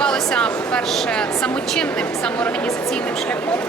по-перше, самочинним, самоорганізаційним шляхом.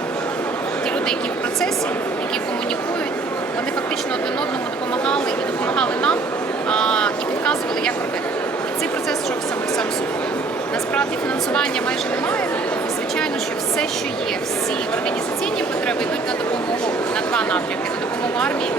Ті люди, які в процесі, які комунікують, вони фактично один одному допомагали і допомагали нам а, і підказували, як робити. І цей процес йшов сам, сам собою. Насправді фінансування майже немає. І звичайно, що все, що є, всі організаційні потреби йдуть на допомогу на два напрямки: на допомогу армії,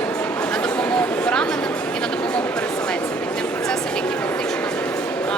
на допомогу пораненим і на допомогу переселенцям і тим процесам, які фактично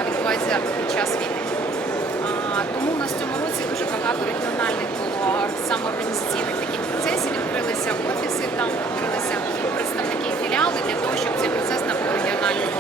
відбуваються під час війни. Тому у нас цьому році дуже багато регіональних було самоорганізаційних таких процесів. Відкрилися офіси, там відкрилися представники філіали для того, щоб цей процес набув регіонального.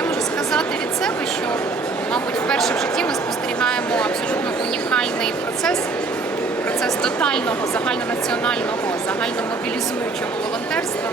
Я можу сказати від себе, що, мабуть, вперше в житті ми спостерігаємо абсолютно унікальний процес, процес тотального загальнонаціонального, загальномобілізуючого волонтерства.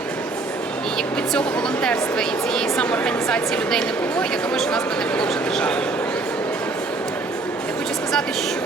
І якби цього волонтерства і цієї самоорганізації людей не було, я думаю, що в нас би не було вже держави. Сказати, що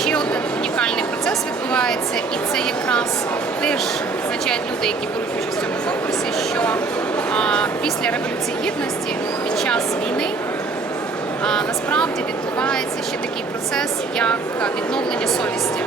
ще один унікальний процес відбувається, і це якраз теж відзначають люди, які беруть участь в цьому конкурсі, що після Революції Гідності, під час війни, насправді відбувається ще такий процес, як відновлення совісті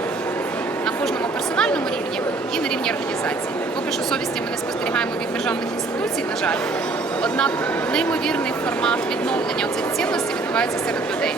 на кожному персональному рівні і на рівні організації. Поки що совісті ми не спостерігаємо від державних інституцій, на жаль. Однак неймовірний формат відновлення цих цінностей відбувається серед людей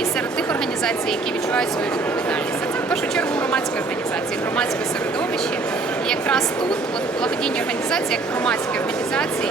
і серед тих організацій, які відчувають свою відповідальність. А це в першу чергу громадські організації, громадське середовище. І якраз тут от, благодійні організації, як громадські організації,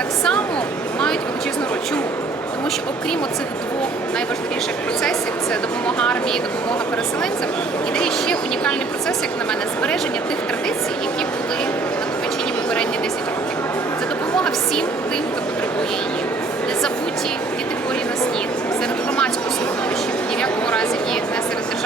так само мають величезну роль. Чому? Тому що окрім оцих двох найважливіших процесів це допомога армії, допомога переселенцям, іде ще унікальний процес, як на мене, збереження тих традицій,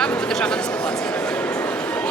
держави, бо держава не це.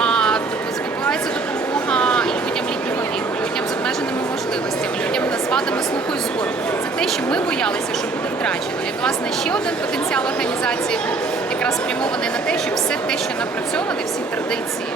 А тобто відбувається допомога людям літнього віку, людям з обмеженими можливостями, людям з вадами слуху і зору. Це те, що ми боялися, що буде втрачено. І власне ще один потенціал організації якраз спрямований на те, щоб все те, що напрацьоване, всі традиції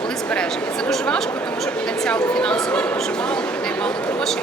були збережені. Це дуже важко, тому що потенціалу фінансового дуже мало, людей мало грошей.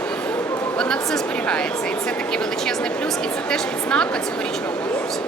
Однак це зберігається, і це такий величезний плюс, і це теж відзнака цьогорічного конкурсу.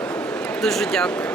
Дуже дякую.